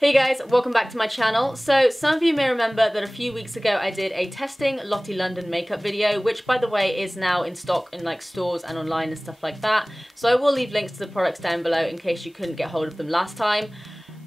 Hey guys, welcome back to my channel. So some of you may remember that a few weeks ago I did a testing Lottie London makeup video, which by the way is now in stock in like stores and online and stuff like that. So I will leave links to the products down below in case you couldn't get hold of them last time.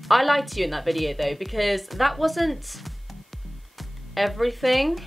I lied to you in that video though because that wasn't everything.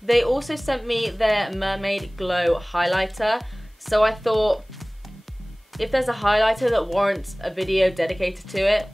They also sent me their Mermaid Glow highlighter. So I thought if there's a highlighter that warrants a video dedicated to it,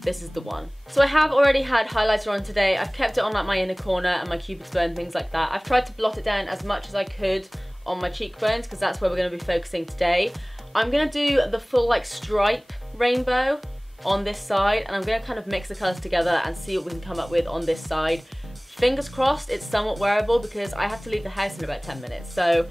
this is the one. So I have already had highlighter on today. I've kept it on like my inner corner and my cupid's bow and things like that. I've tried to blot it down as much as I could on my cheekbones because that's where we're going to be focusing today. I'm going to do the full like stripe rainbow on this side and I'm going to kind of mix the colours together and see what we can come up with on this side. Fingers crossed it's somewhat wearable because I have to leave the house in about 10 minutes. So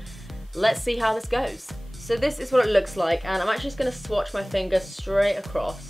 let's see how this goes. So this is what it looks like and I'm actually just going to swatch my finger straight across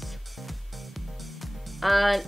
and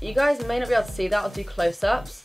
you guys may not be able to see that, I'll do close-ups,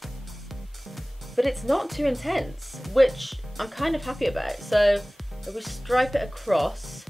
but it's not too intense, which I'm kind of happy about. So if we stripe it across,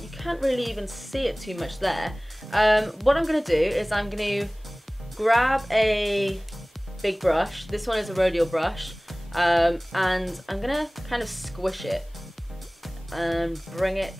you can't really even see it too much there. Um, what I'm going to do is I'm going to grab a big brush, this one is a radial brush, um, and I'm going to kind of squish it and bring it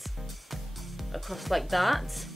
across like that.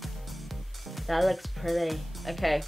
That looks pretty. Okay.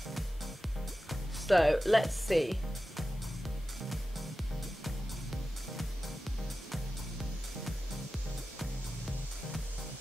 So, let's see.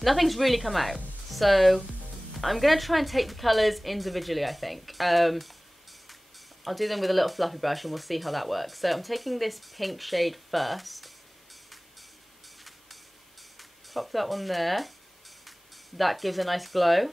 Nothing's really come out. So, I'm to try and take the colours individually, I think. Um, I'll do them with a little fluffy brush and we'll see how that works. So I'm taking this pink shade first. Pop that one there. That gives a nice glow.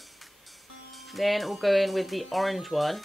Then we'll go in with the orange one.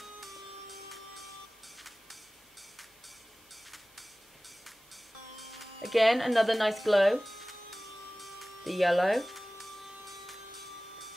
Again, another nice glow. The yellow.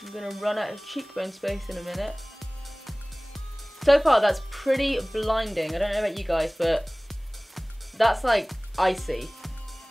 I'm going to run out of cheekbone space in a minute. So far, that's pretty blinding. I don't know about you guys, but that's like icy.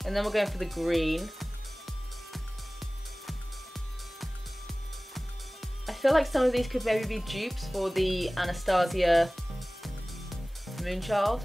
And then we're going for the green. Feel like some of these could maybe be dupes for the Anastasia Moonchild.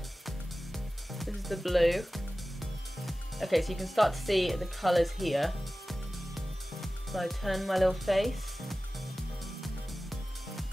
This is the blue. Okay, so you can start to see the colours here. So I turn my little face.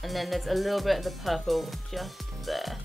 And then there's a little bit of the purple just there.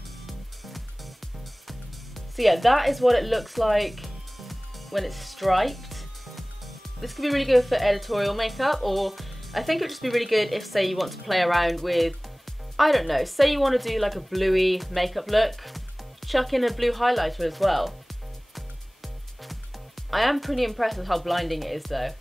So yeah, that is what it looks like when it's striped. This could be really good for editorial makeup or I think it would just be really good if, say, you want to play around with, I don't know, say you want to do like a bluey makeup look, chuck in a blue highlighter as well. I am pretty impressed with how blinding it is though.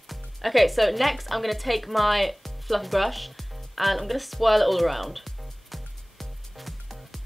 Okay, so next I'm going to take my fluffy brush and I'm going to swirl it all around.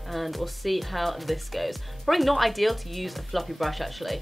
And we'll see how this goes. Probably not ideal to use a fluffy brush actually,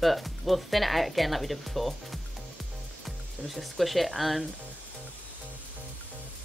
but we'll thin it out again like we did before. So I'm just going to squish it and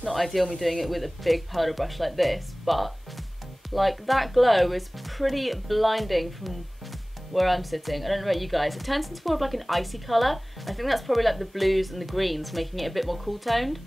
not ideal me doing it with a big powder brush like this, but like that glow is pretty blinding from where I'm sitting. I don't know about you guys. It turns into more of like an icy colour. I think that's probably like the blues and the greens making it a bit more cool toned.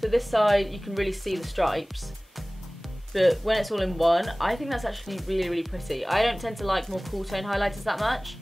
So this side you can really see the stripes. But when it's all in one, I think that's actually really, really pretty. I don't tend to like more cool tone highlighters that much.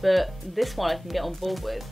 But this one I can get on board with.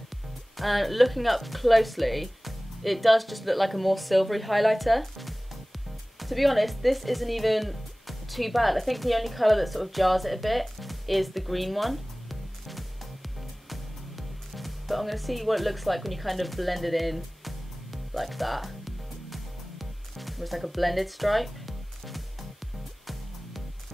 And looking up closely, it does just look like a more silvery highlighter. To be honest, this isn't even too bad. I think the only colour that sort of jars it a bit is the green one. But I'm going to see what it looks like when you kind of blend it in like that. It's like a blended stripe.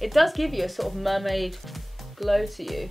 It does give you a sort of mermaid glow to you.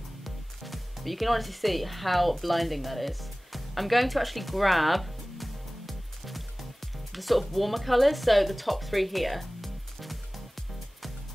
But you can honestly see how blinding that is. I'm going to actually grab the sort of warmer colours, so the top three here.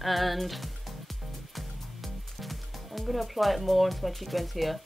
And I'm going to apply it more into my cheekbones here.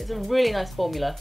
It's a really nice formula.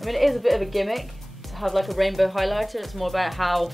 I mean, it is a bit of a gimmick to have like a rainbow highlighter. It's more about how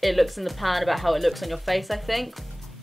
it looks in the pan, about how it looks on your face, I think.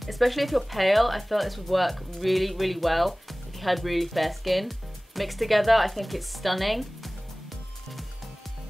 Especially if you're pale, I feel like this would work really, really well if you had really fair skin. Mixed together, I think it's stunning.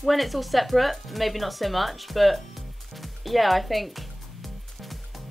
when it's all separate, maybe not so much, but yeah, I think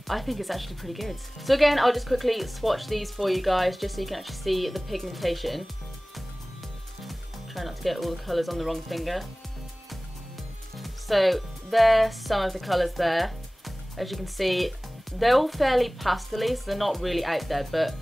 I think it's actually pretty good. So again, I'll just quickly swatch these for you guys just so you can actually see the pigmentation. Try not to get all the colours on the wrong finger. So there's some of the colours there. As you can see, they're all fairly pastel so they're not really out there, but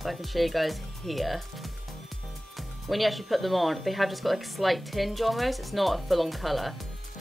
if I can show you guys here. When you actually put them on, they have just got like a slight tinge almost. It's not a full-on colour.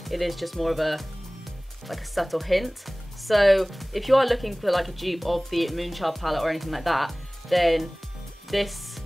It is just more of a, like a subtle hint. So if you are looking for like a dupe of the Moonchild palette or anything like that, then this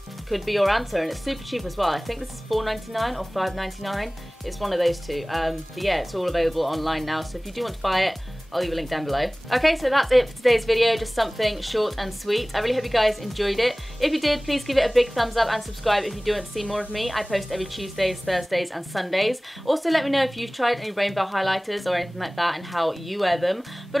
could be your answer and it's super cheap as well. I think this is $4.99 or $5.99. It's one of those two. Um, but yeah, it's all available online now. So if you do want to buy it, I'll leave a link down below. Okay, so that's it for today's video, just something short and sweet. I really hope you guys enjoyed it. If you did, please give it a big thumbs up and subscribe if you do want to see more of me. I post every Tuesdays, Thursdays and Sundays. Also, let me know if you've tried any rainbow highlighters or anything like that and how you wear them. But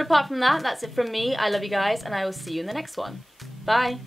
apart from that, that's it from me. I love you guys and I will see you in the next one. Bye!